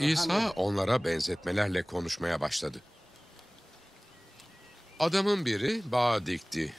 İsa onlara benzetmelerle konuşmaya başladı. Adamın biri bağ dikti.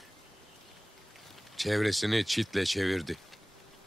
Çevresini çitle çevirdi.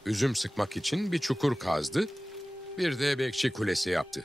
Üzüm sıkmak için bir çukur kazdı. Bir de bekçi kulesi yaptı.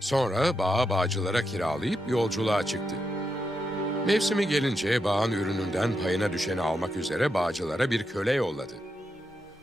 Sonra bağı bağcılara kiralayıp yolculuğa çıktı. Mevsimi gelince bağın ürününden payına düşeni almak üzere bağcılara bir köle yolladı.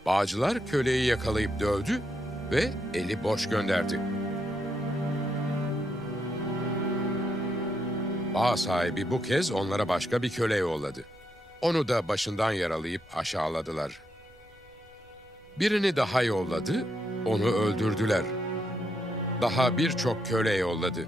Bağcılar köleyi yakalayıp dövdü ve eli boş gönderdi. Bağ sahibi bu kez onlara başka bir köle yolladı. Onu da başından yaralayıp aşağıladılar. Birini daha yolladı, onu öldürdüler. Daha birçok köle yolladı.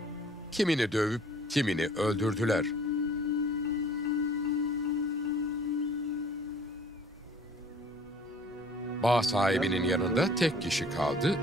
Kimini dövüp kimini öldürdüler. Bağ sahibinin yanında tek kişi kaldı.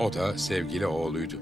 O da sevgili oğluydu.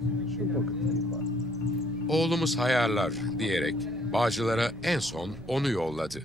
Oğlumuz hayarlar diyerek bağcılara en son onu yolladı.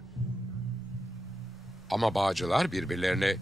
Ama bağcılar birbirlerine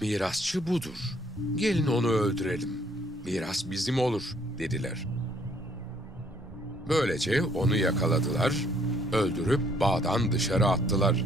mirasçı budur. Gelin onu öldürelim. Miras bizim olur dediler. Böylece onu yakaladılar, öldürüp bağdan dışarı attılar.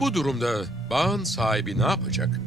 Bu durumda bağın sahibi ne yapacak?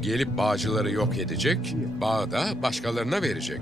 Gelip bağcıları yok edecek, bağı da başkalarına verecek.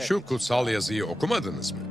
Şu kutsal yazıyı okumadınız mı?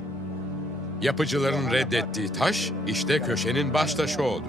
Yapıcıların reddettiği taş işte köşenin baş taşı oldu.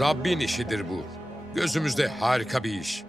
Rabbin işidir bu. Gözümüzde harika bir iş.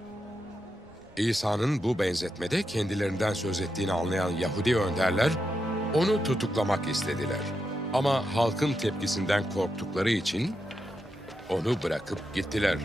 İsa'nın bu benzetmede kendilerinden söz ettiğini anlayan Yahudi önderler onu tutuklamak istediler. Ama halkın tepkisinden korktukları için onu bırakıp gittiler.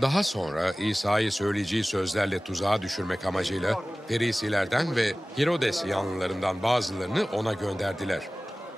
Daha sonra İsa'yı söyleyeceği sözlerle tuzağa düşürmek amacıyla Ferisilerden ve Herodes yanlılarından bazılarını ona gönderdiler.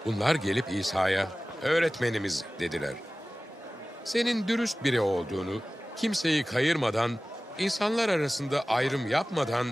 Bunlar gelip İsa'ya, öğretmenimiz dediler. Senin dürüst biri olduğunu, kimseyi kayırmadan, insanlar arasında ayrım yapmadan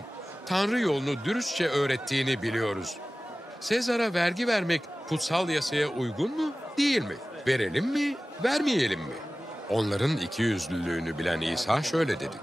Tanrı yolunu dürüstçe öğrettiğini biliyoruz. Sezar'a vergi vermek kutsal yasaya uygun mu, değil mi? Verelim mi, vermeyelim mi? Onların ikiyüzlülüğünü bilen İsa şöyle dedi.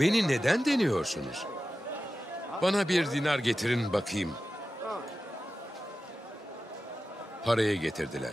Beni neden deniyorsunuz? Bana bir dinar getirin bakayım. Parayı getirdiler.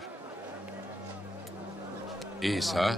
İsa,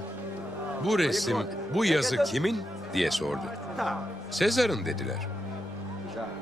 bu resim, bu yazı kimin diye sordu. Sezar'ın dediler.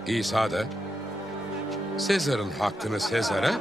İsa da, Sezar'ın hakkını Sezar'a,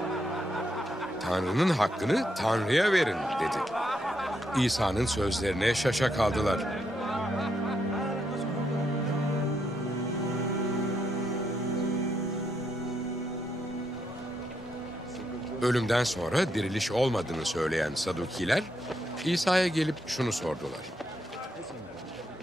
Tanrı'nın hakkını Tanrı'ya verin dedi. İsa'nın sözlerine şaşa kaldılar. Ölümden sonra diriliş olmadığını söyleyen Sadukiler, İsa'ya gelip şunu sordular.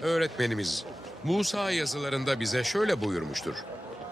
Öğretmenimiz, Musa yazılarında bize şöyle buyurmuştur.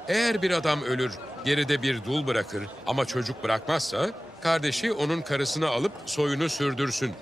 Eğer bir adam ölür, geride bir dul bırakır ama çocuk bırakmazsa, kardeşi onun karısını alıp soyunu sürdürsün.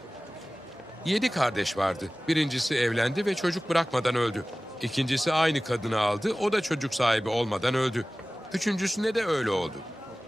Yedi kardeş vardı. Birincisi evlendi ve çocuk bırakmadan öldü. İkincisi aynı kadını aldı, o da çocuk sahibi olmadan öldü. Üçüncüsüne de öyle oldu.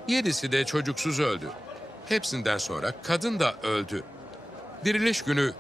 Yedisi de çocuksuz öldü. Hepsinden sonra kadın da öldü. Diriliş günü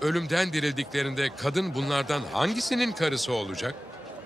ölümden dirildiklerinde kadın bunlardan hangisinin karısı olacak?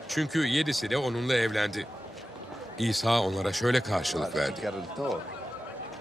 Çünkü yedisi de onunla evlendi. İsa onlara şöyle karşılık verdi.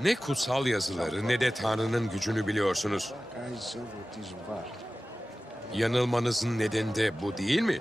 Ne kutsal yazıları ne de Tanrı'nın gücünü biliyorsunuz. Yanılmanızın nedeni de bu değil mi?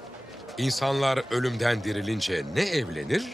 İnsanlar ölümden dirilince ne evlenir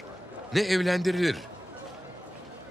ne evlendirilir.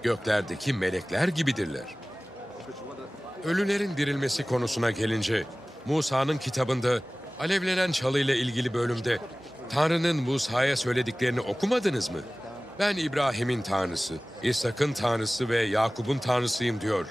Göklerdeki melekler gibidirler. Ölülerin dirilmesi konusuna gelince Musa'nın kitabında alevlenen çalıyla ilgili bölümde Tanrı'nın Musa'ya söylediklerini okumadınız mı? Ben İbrahim'in tanrısı, İshak'ın tanrısı ve Yakup'un tanrısıyım diyor.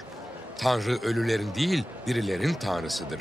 Tanrı ölülerin değil, dirilerin tanrısıdır.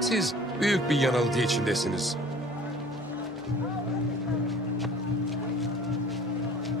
Siz büyük bir yanılgı içindesiniz.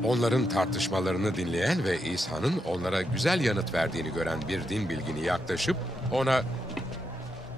Onların tartışmalarını dinleyen ve İsa'nın onlara güzel yanıt verdiğini gören bir din bilgini yaklaşıp ona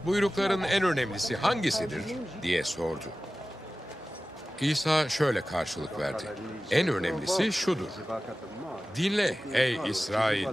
buyrukların en önemlisi hangisidir diye sordu. İsa şöyle karşılık verdi. En önemlisi şudur. Dinle ey İsrail.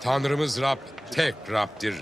Tanrımız Rab tek Rab'dir.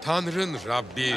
Tanrın Rabbi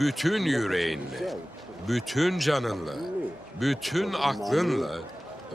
bütün yüreğinle, bütün canınla, bütün aklınla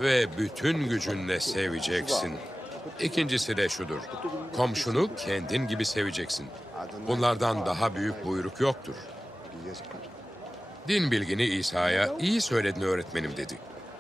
ve bütün gücünle seveceksin. İkincisi de şudur. Komşunu kendin gibi seveceksin. Bunlardan daha büyük buyruk yoktur. Din bilgini İsa'ya iyi söyledin öğretmenim dedi.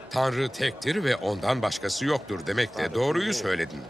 Tanrı tektir ve ondan başkası yoktur demekle doğruyu söyledin.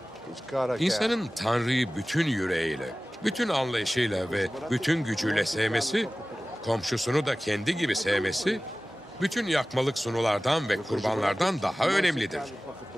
İnsanın Tanrı'yı bütün yüreğiyle, bütün anlayışıyla ve bütün gücüyle sevmesi, komşusunu da kendi gibi sevmesi, bütün yakmalık sunulardan ve kurbanlardan daha önemlidir.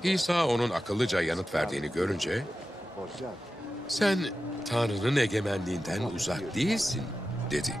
İsa onun akıllıca yanıt verdiğini görünce, sen Tanrı'nın egemenliğinden uzak değilsin, dedi.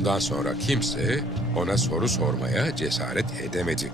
Bundan sonra kimse ona soru sormaya cesaret edemedi.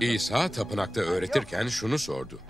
İsa tapınakta öğretirken şunu sordu.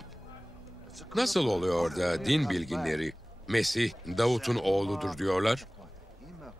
Nasıl oluyor da din bilginleri Mesih Davut'un oğludur diyorlar?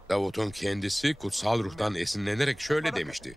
Davut'un kendisi kutsal ruhtan esinlenerek şöyle demişti.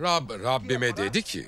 Rab Rabbime dedi ki,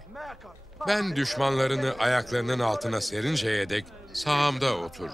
ben düşmanlarını ayaklarının altına serinceye dek sağımda otur.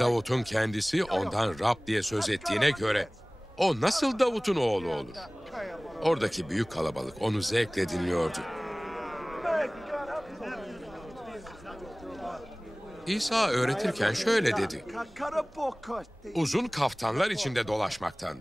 Davut'un kendisi ondan Rab diye söz ettiğine göre o nasıl Davut'un oğlu olur? Oradaki büyük kalabalık onu zevkle dinliyordu. İsa öğretirken şöyle dedi. Uzun kaftanlar içinde dolaşmaktan,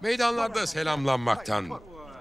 meydanlarda selamlanmaktan,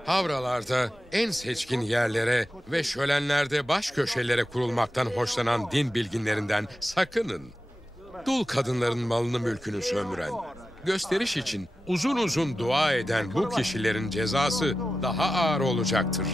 havralarda en seçkin yerlere ve şölenlerde baş köşelere kurulmaktan hoşlanan din bilginlerinden sakının. Dul kadınların malını mülkünü sömüren, gösteriş için uzun uzun dua eden bu kişilerin cezası daha ağır olacaktır.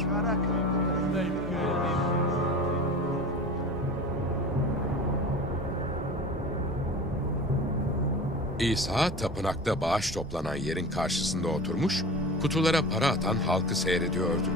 İsa tapınakta bağış toplanan yerin karşısında oturmuş, kutulara para atan halkı seyrediyordu.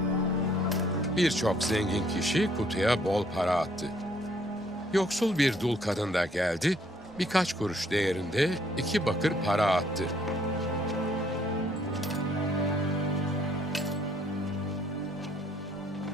Birçok zengin kişi kutuya bol para attı. Yoksul bir dul kadın da geldi, birkaç kuruş değerinde iki bakır para attı.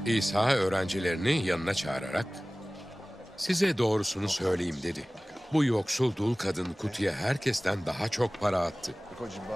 İsa öğrencilerini yanına çağırarak, size doğrusunu söyleyeyim dedi. Bu yoksul dul kadın kutuya herkesten daha çok para attı.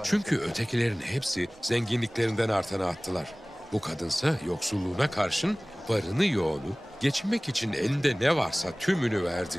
Çünkü ötekilerin hepsi zenginliklerinden artanı attılar. Bu kadınsa yoksulluğuna karşın varını yoğunu, geçinmek için elinde ne varsa tümünü verdi.